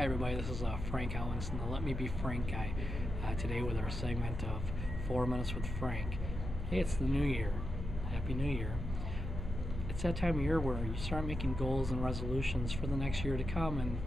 Everybody, this is uh, Frank Owens, the Let Me Be Frank guy. Uh, today with our segment of Four Minutes with Frank. Hey, it's the new year. Happy New Year. It's that time of year where you start making goals and resolutions for the next year to come, and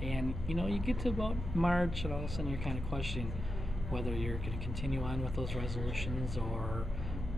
and you know you get to about March, and all of a sudden you're kind of questioning whether you're going to continue on with those resolutions or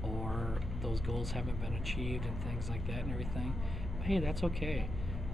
or those goals haven't been achieved and things like that and everything. But hey, that's okay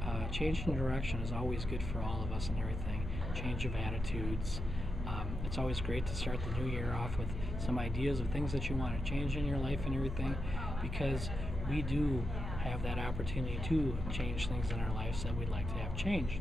uh, changing direction is always good for all of us and everything. Change of attitudes. Um, it's always great to start the new year off with some ideas of things that you want to change in your life and everything because we do have that opportunity to change things in our lives that we'd like to have changed.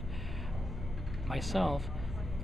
Myself,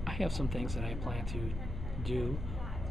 I have some things that I plan to do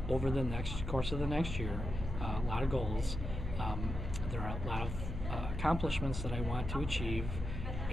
over the next course of the next year. Uh, a lot of goals. Um, there are a lot of uh, accomplishments that I want to achieve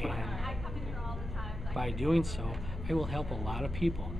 and by doing so, I will help a lot of people.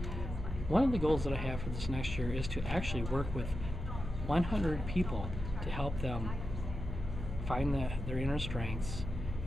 One of the goals that I have for this next year is to actually work with 100 people to help them find the, their inner strengths,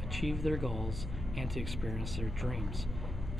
achieve their goals, and to experience their dreams.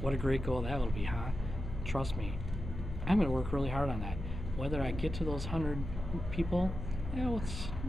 What a great goal that will be, huh? Trust me, I'm going to work really hard on that. Whether I get to those 100 people, yeah,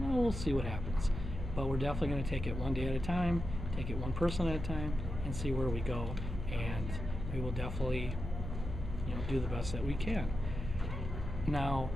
we'll see what happens. But we're definitely going to take it one day at a time take it one person at a time and see where we go and we will definitely you know do the best that we can now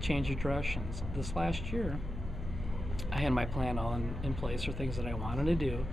change of directions this last year I had my plan all in, in place for things that I wanted to do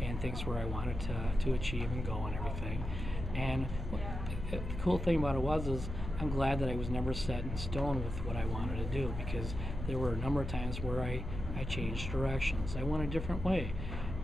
and things where I wanted to, to achieve and go and everything and the cool thing about it was is I'm glad that I was never set in stone with what I wanted to do because there were a number of times where I, I changed directions. I went a different way.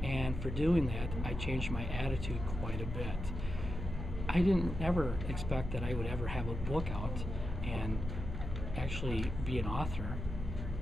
And for doing that, I changed my attitude quite a bit. I didn't ever expect that I would ever have a book out and actually be an author.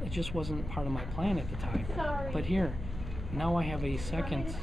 It just wasn't part of my plan at the time. Sorry. But here, now I have a second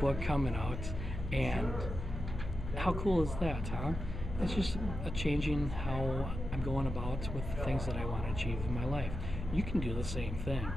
book coming out, and how cool is that, huh? It's just a changing how I'm going about with the things that I want to achieve in my life. You can do the same thing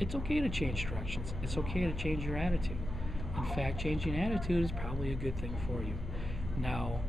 it's okay to change directions. It's okay to change your attitude. In fact, changing attitude is probably a good thing for you. Now,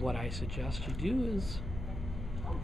what I suggest you do is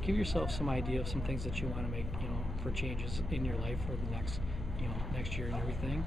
give yourself some idea of some things that you want to make, you know, for changes in your life for the next, you know, next year and everything.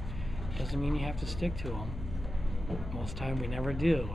Doesn't mean you have to stick to them. Most time we never do,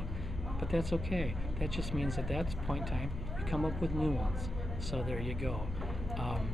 but that's okay. That just means at that point in time you come up with new ones. So there you go. Um,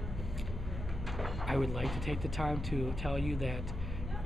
I would like to take the time to tell you that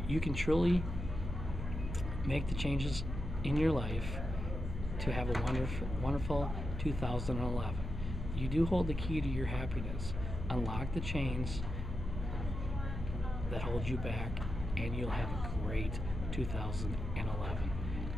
you can truly make the changes in your life to have a wonderful, wonderful 2011. You do hold the key to your happiness. Unlock the chains that hold you back, and you'll have a great 2011.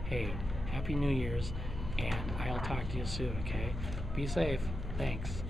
Hey, Happy New Year's, and I'll talk to you soon, okay? Be safe. Thanks.